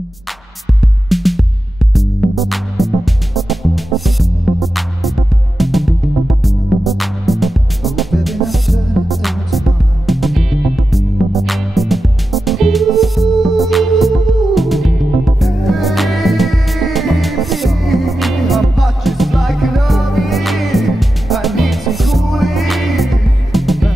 you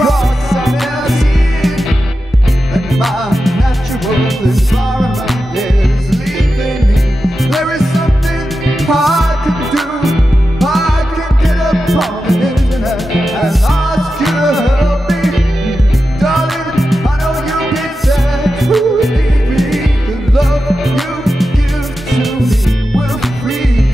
waves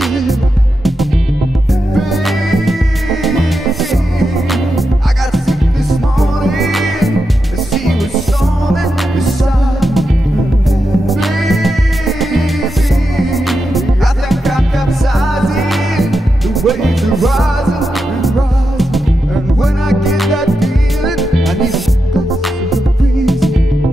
are